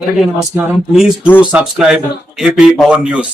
అందరికీ నమస్కారం. Please do subscribe AP power news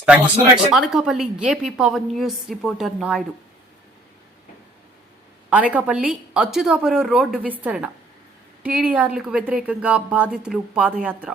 Anakapalli AP power news reporter Naidu. Anakapalli Atchutapuram road విస్తరణ. టీడీఆర్లకు వ్యతిరేకంగా బాధితులు పాదయాత్ర.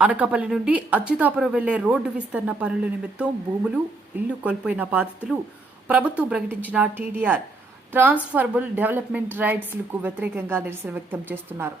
అనకాపల్లి నుండి అచ్యుతాపురం వెళ్ళే రోడ్డు విస్తరణ పనుల నిమిత్తం భూములు ఇల్లు కోల్పోయిన బాధితులు ప్రభుత్వం ప్రకటించిన టీడీఆర్ ట్రాన్స్ఫర్బుల్ డెవలప్మెంట్ రైట్స్లకు వ్యతిరేకంగా నిరసన వ్యక్తం చేస్తున్నారు.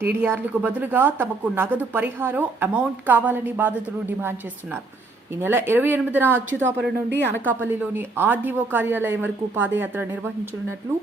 టీడీఆర్లకు బదులుగా తమకు నగదు పరిహారం అమౌంట్ కావాలని బాధితులు డిమాండ్ చేస్తున్నారు. ఈ నెల ఇరవై ఎనిమిదిన అచ్యుతాపురం నుండి అనకాపల్లిలోని ఆర్డీఓ కార్యాలయం వరకు పాదయాత్ర నిర్వహించనున్నట్లు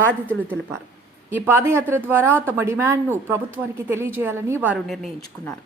బాధితులు తెలిపారు. ఈ పాదయాత్ర ద్వారా తమ డిమాండ్ను ప్రభుత్వానికి తెలియజేయాలని వారు నిర్ణయించుకున్నారు.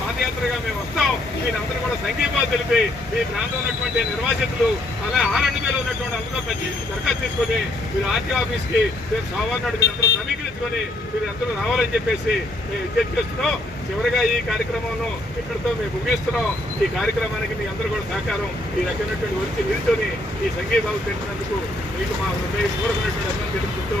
పాదయాత్రగా మేము వస్తాం. మీరందరూ కూడా సంఘీభావం తెలిపి ఈ ప్రాంతంలో ఉన్నటువంటి నిర్వాసితులు అలా ఆరెండు వేలు ఉన్నటువంటి అందరూ మంచి దరఖాస్తు తీసుకొని మీరు ఆర్టీ ఆఫీస్కి రేపు సోమవారం నాడు మీరందరూ సమీకరించుకొని మీరు అందరూ రావాలని చెప్పేసి మేము విజ్ఞప్తి చేస్తున్నాం. చివరిగా ఈ కార్యక్రమంలో ఇక్కడితో మేము ముగిస్తున్నాం. ఈ కార్యక్రమానికి మీ అందరూ కూడా సహకారం ఈ రకమైనటువంటి వచ్చి నిల్చొని ఈ సంఘీభావం తెలిపినందుకు మీకు మా హృదయపూర్వకమైనటువంటి అభినందనలు తెలుపుతూ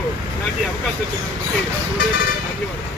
నాకు ఈ అవకాశం ఇచ్చినందుకు హృదయపూర్వక ధన్యవాదాలు.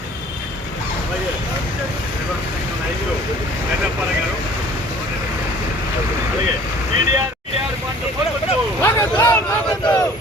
నాయకులు వెంకప్పన్న గారు. అలాగే టీడీఆర్ టీడీఆర్ పొందొద్దు.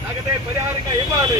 నగదే పరిహారంగా ఇవ్వాలి.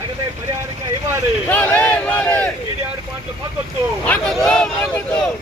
నగదే పరిహారంగా ఇవ్వాలి. టీడీఆర్ ఫండ్లు పొందొద్దు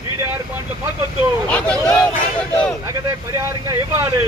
టీడీఆర్ ఫండ్లు పొందొద్దు నగదే పరిహారంగా ఇవ్వాలి.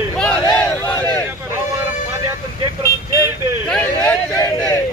సోమవారం పాదయాత్ర జయప్రదం చేయండి.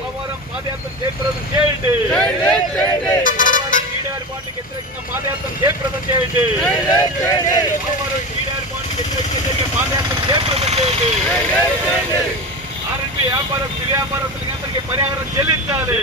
సోమవారం పాదయాత్ర జయప్రదం చేయండి. వ్యతిరేకంగా పాదయాత్ర జయప్రదం చేయండి. సోమవారం టీడీఆర్ పార్టీకి వ్యతిరేకంగా జరిగే పాదయాత్ర జయప్రదం చేయండి. ఆర్ఎన్పి వ్యాపారం వ్యాపారస్తులకి అందరికీ పరిహారం చెల్లించాలి.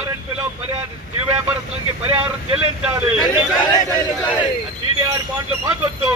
ఆర్ఎన్పిలో పరిహారం జీవ వ్యాపారస్తులకి పరిహారం చెల్లించాలి. టీడీఆర్ బాండ్లు మాకొద్దు.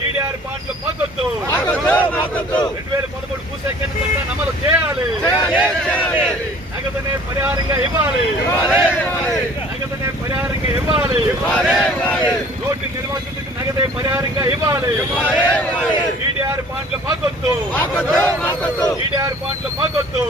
టీడీఆర్ బాండ్లు మాకొద్దు. రెండు వేల పదమూడు భూసేకరణ చట్టాన్ని అమలు చేయాలి. నగదనే పరిహారంగా ఇవ్వాలి. నగదనే పరిహారంగా ఇవ్వాలి. రోడ్డు నిర్వాసితులకు నగదే పరిహారంగా ఇవ్వాలి. టీడీఆర్ బాండ్లు మాకొద్దు. టీడీఆర్ బాండ్లు మాకొద్దు.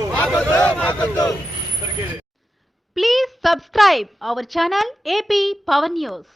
Please subscribe our channel AP Power News.